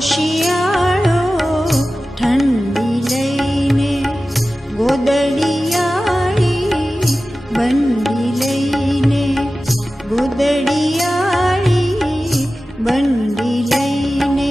શિયાળો ઠંડી લઈને ગોદડિયાળી બંડી લઈને ગોદડિયાળી બંડી લઈને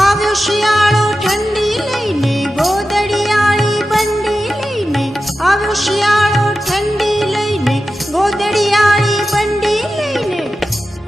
આવ્યો શિયાળો ઠંડી લઈને ગોદડિયાળી બંડી લઈને આવ્યો શિયાળો ઠંડી લઈને ગોદડિયાળી બંડી લઈને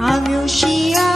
આવ્યો શિયાળો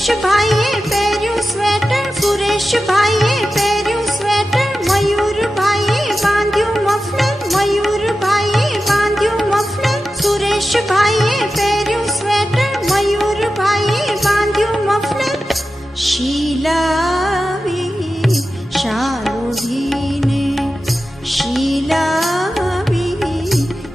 સુરેશભાઈએ પહેર્યું સ્વેટર સુરેશભાઈએ પહેર્યું સ્વેટર મયુરભાઈએ બાંધ્યું મફલર મયુરભાઈએ બાંધ્યું મફલર સુરેશભાઈએ પહેર્યું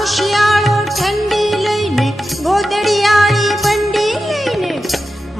આવ્યો શિયાળો ઠંડી લઈને ગોદડિયાળી બંડી લઈને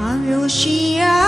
આવ્યો શિયાળો.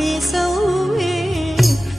તાપે સૌએ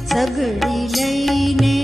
સગડી લઈને,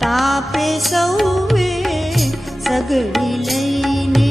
તાપે સૌએ સગડી લઈને,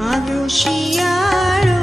આવ્યો શિયાળો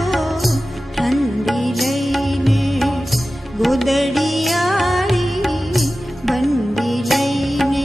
ઠંડી લઈને ગોદડિયાળી બંડી લઈને,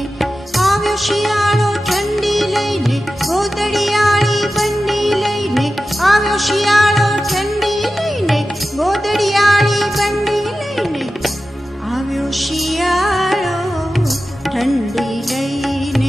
આવ્યો શિયાળો ઠંડી લઈને ગોદડિયાળી બંડી લઈને, આવ્યો શિયાળો આવ્યો શિયાળો ઠંડી લઈને